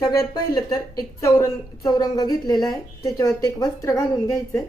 सगळ्यात पहिलं तर एक चौरंग चौरंग घेतलेला आहे. त्याच्यावरती एक वस्त्र घालून घ्यायचंय.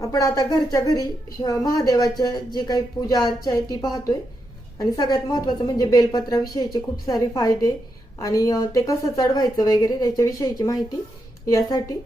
आपण आता घरच्या घरी महादेवाच्या जी काही पूजा अर्चा आहे ती पाहतोय. आणि सगळ्यात महत्वाचं म्हणजे बेलपत्राविषयीचे खूप सारे फायदे आणि ते कसं चढवायचं वगैरे त्याच्याविषयीची माहिती यासाठी.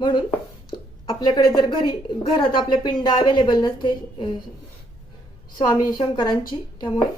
म्हणून आपल्याकडे जर घरी घरात आपल्या पिंड अवेलेबल नसते स्वामी शंकरांची त्यामुळे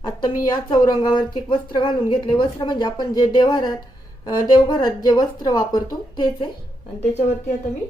आता मी या चौरंगावरती वस्त्र घालून घेतले वस्त्र म्हणजे आपण जे देवघरात देवघरात जे वस्त्र वापरतो तेच आहे. आणि त्याच्यावरती आता मी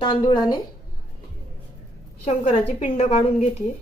तांदूळाने शंकराची पिंड काढून घेते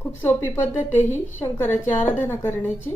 खूप सोपी पद्धत आहे ही शंकराची आराधना करण्याची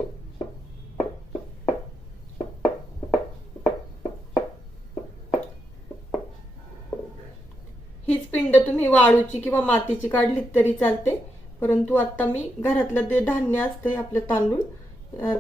हीच पिंड तुम्ही वाळूची किंवा मातीची काढलीत तरी चालते. परंतु आता मी घरातलं जे धान्य असतंय आपलं तांदूळ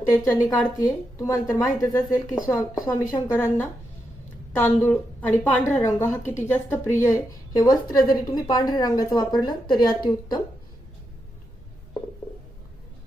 त्याच्याने काढतीये. तुम्हाला तर माहितच असेल की स्वा स्वामी शंकरांना तांदूळ आणि पांढरा रंग हा किती जास्त प्रिय आहे. हे वस्त्र जरी तुम्ही पांढऱ्या रंगाचं वापरलं तरी अतिउत्तम.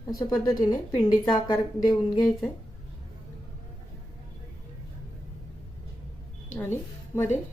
अशा पद्धतीने पिंडीचा आकार देऊन घ्यायचा आहे आणि मध्ये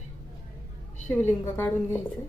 शिवलिंग काढून घ्यायचं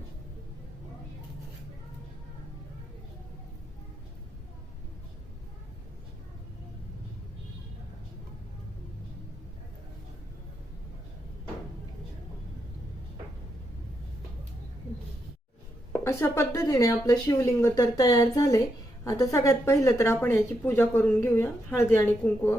अशा पद्धतीने आपलं शिवलिंग तर तयार झालंय. आता सगळ्यात पहिलं तर आपण याची पूजा करून घेऊया. हळदी आणि कुंकू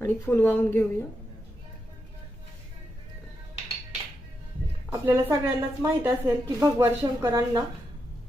आणि फुल वाहून घेऊया. आपल्याला सगळ्यांनाच माहीत असेल की भगवान शंकरांना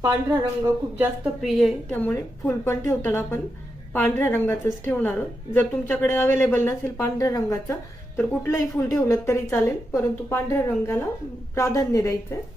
पांढरा रंग खूप जास्त प्रिय आहे. त्यामुळे फुल पण ठेवताना आपण पांढऱ्या रंगाचंच ठेवणार आहोत. जर तुमच्याकडे अवेलेबल नसेल पांढऱ्या रंगाचं तर कुठलंही फुल ठेवलं तरी चालेल परंतु पांढऱ्या रंगाला प्राधान्य द्यायचं आहे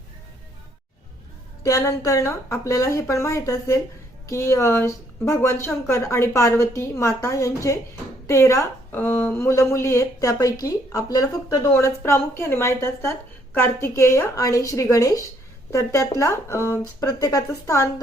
त्यानंतर ना आपल्याला हे पण माहीत असेल की भगवान शंकर आणि पार्वती माता यांचे तेरा मुलं मुली आहेत. त्यापैकी आपल्याला फक्त दोनच प्रामुख्याने माहीत असतात. कार्तिकेय आणि श्री गणेश. तर त्यातला प्रत्येकाचं स्थान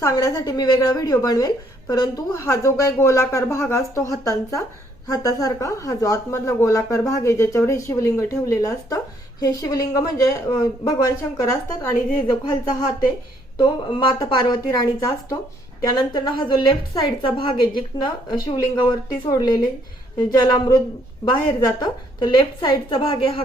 सांगण्यासाठी मी वेगळा व्हिडिओ बनवेल. परंतु हा जो काही गोलाकार भाग असतो हातांचा हातासारखा हा जो आतमधला गोलाकार भाग आहे ज्याच्यावर हे शिवलिंग ठेवलेलं असतं हे शिवलिंग म्हणजे भगवान शंकर असतात आणि जे जो खालचा हात आहे तो माता पार्वती राणीचा असतो. त्यानंतर ना हा जो लेफ्ट साइडचा भाग आहे जिथनं शिवलिंगावरती सोडलेले जलामृत बाहेर जातं तर लेफ्ट साइडचा भाग आहे हा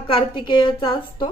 कार्तिकेयचा असतो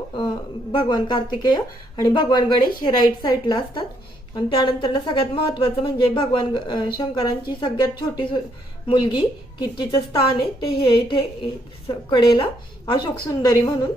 भगवान कार्तिकेय आणि भगवान गणेश हे राईट साईडला असतात. आणि त्यानंतर ना सगळ्यात महत्वाचं म्हणजे भगवान शंकरांची सगळ्यात छोटी सु- मुलगी की तिचं स्थान आहे ते हे इथे स- कडेला अशोक सुंदरी म्हणून.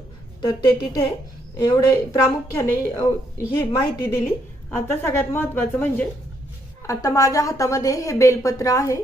तर ते तिथे एवढे प्रामुख्याने ही माहिती दिली. आता सगळ्यात महत्वाचं म्हणजे आता माझ्या हातामध्ये हे बेलपत्र आहे.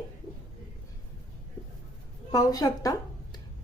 पाहू शकता.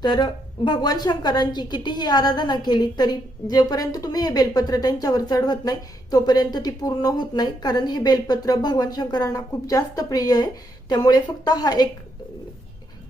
तर भगवान शंकरांची कितीही आराधना केली तरी जोपर्यंत तुम्ही हे बेलपत्र त्यांच्यावर चढवत नाही तोपर्यंत ती पूर्ण होत नाही. कारण हे बेलपत्र भगवान शंकरांना खूप जास्त प्रिय आहे. त्यामुळे फक्त हा एक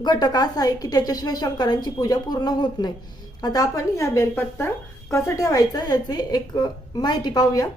घटक असा आहे की त्याच्याशिवाय शंकरांची पूजा पूर्ण होत नाही. आता आपण ह्या बेलपत्र कसं ठेवायचं याची एक माहिती पाहूया.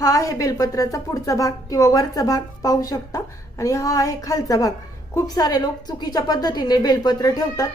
हा आहे बेलपत्राचा पुढचा भाग किंवा वरचा भाग पाहू शकता. आणि हा आहे खालचा भाग. खूप सारे लोक चुकीच्या पद्धतीने बेलपत्र ठेवतात.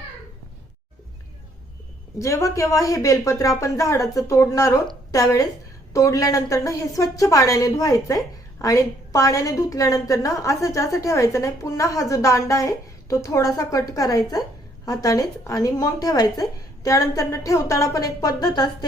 जेव्हा केव्हा हे बेलपत्र आपण झाडाचं तोडणार आहोत त्यावेळेस तोडल्यानंतर ना हे स्वच्छ पाण्याने धुवायचंय. आणि पाण्याने धुतल्यानंतर ना असंच असं ठेवायचं नाही. पुन्हा हा जो दांडा आहे तो थोडासा कट करायचा हातानेच आणि मग ठेवायचंय. त्यानंतर ना ठेवताना पण एक पद्धत असते.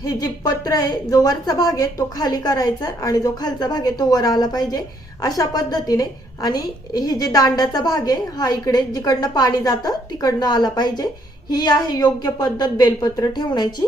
हे जे पत्र आहे जो वरचा भाग आहे तो खाली करायचा आणि जो खालचा भाग आहे तो वर आला पाहिजे. अशा पद्धतीने आणि ही जे दांड्याचा भाग आहे हा इकडे जिकडनं पाणी जातं तिकडनं आला पाहिजे. ही आहे योग्य पद्धत बेलपत्र ठेवण्याची.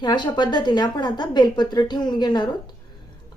ह्या अशा पद्धतीने आपण आता बेलपत्र ठेवून घेणार आहोत.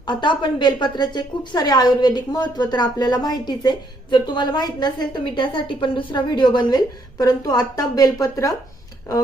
आता आपण बेलपत्राचे खूप सारे आयुर्वेदिक महत्त्व तर आपल्याला माहितीच आहे. जर तुम्हाला माहीत नसेल तर मी त्यासाठी पण दुसरा व्हिडिओ बनवेल. परंतु आता बेलपत्र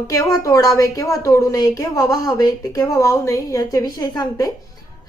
केव्हा तोडावे केव्हा तोडू नये केव्हा वाहावे ते केव्हा वाहू नये याच्याविषयी सांगते.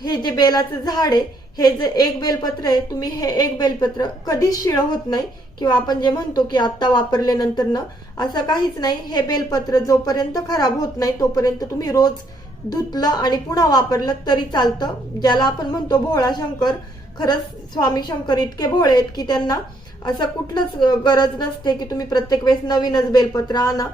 हे जे बेलाचं झाड आहे हे जे एक बेलपत्र आहे तुम्ही हे एक बेलपत्र कधीच शिळ होत नाही. किंवा आपण जे म्हणतो की आता वापरल्यानंतर न असं काहीच नाही हे बेलपत्र जोपर्यंत खराब होत नाही तोपर्यंत तुम्ही रोज धुतलं आणि पुन्हा वापरलं तरी चालतं. ज्याला आपण म्हणतो भोळा शंकर खरंच स्वामी शंकर इतके भोळे आहेत की त्यांना असं कुठलंच गरज नसते की तुम्ही प्रत्येक वेळेस नवीनच बेलपत्र आणा.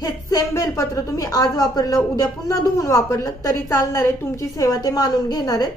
हे सेम बेलपत्र तुम्ही आज वापरलं उद्या पुन्हा धुवून वापरलं तरी चालणार आहे. तुमची सेवा ते मानून घेणार आहेत.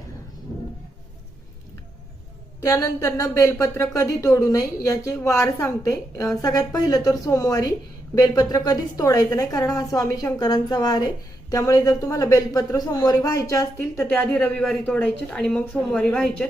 त्यानंतर ना बेलपत्र कधी तोडू नये याचे वार सांगते. सगळ्यात पहिलं तर सोमवारी बेलपत्र कधीच तोडायचं नाही कारण हा स्वामी शंकरांचा वार आहे. त्यामुळे जर तुम्हाला बेलपत्र सोमवारी व्हायचे असतील तर ते आधी रविवारी तोडायचेत आणि मग सोमवारी व्हायचेत.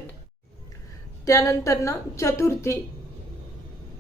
त्यानंतर ना चतुर्थी.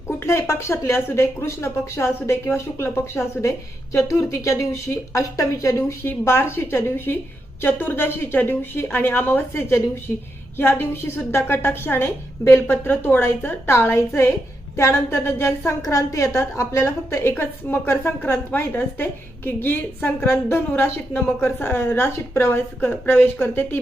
कुठल्याही पक्षातले असू दे कृष्ण पक्ष असू दे किंवा शुक्ल पक्ष असू दे चतुर्थीच्या दिवशी अष्टमीच्या दिवशी बारशीच्या दिवशी चतुर्दशीच्या दिवशी आणि अमावस्येच्या दिवशी ह्या दिवशी सुद्धा कटाक्षाने बेलपत्र तोडायचं टाळायचं आहे त्यानंतर ज्या संक्रांती येतात आपल्याला फक्त एकच मकर संक्रांत माहीत असते की जी संक्रांत धनु राशीतनं मकर राशीत प्रवास प्रवेश करते ती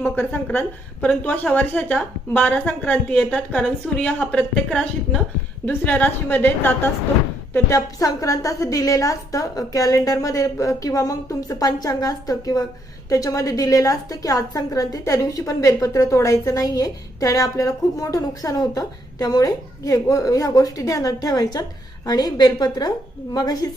मकर संक्रांत. परंतु अशा वर्षाच्या बारा संक्रांती येतात कारण सूर्य हा प्रत्येक राशीतनं दुसऱ्या राशीमध्ये जात असतो. तर त्या संक्रांत असं दिलेलं असतं कॅलेंडरमध्ये किंवा मग तुमचं पंचांग असतं किंवा त्याच्यामध्ये दिलेलं असतं की आज संक्रांती त्या दिवशी पण बेलपत्र तोडायचं नाहीये. त्याने आपल्याला खूप मोठं नुकसान होतं. त्यामुळे हे गो ह्या गोष्टी ध्यानात ठेवायच्यात. आणि बेलपत्र मगाशीच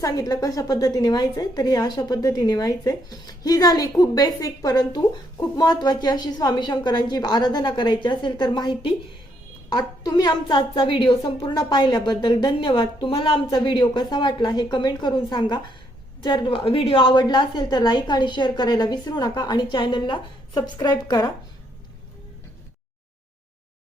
सांगितलं कशा पद्धतीने व्हायचंय तर हे अशा पद्धतीने व्हायचंय. ही झाली खूप बेसिक परंतु खूप महत्वाची अशी स्वामी शंकरांची आराधना करायची असेल तर माहिती. तुम्ही आमचा आजचा व्हिडिओ संपूर्ण पाहिल्याबद्दल धन्यवाद. तुम्हाला आमचा व्हिडिओ कसा वाटला हे कमेंट करून सांगा. जर व्हिडिओ आवडला असेल तर लाईक आणि शेअर करायला विसरू नका आणि चॅनलला सबस्क्राईब करा.